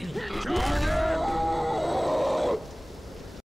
Charger!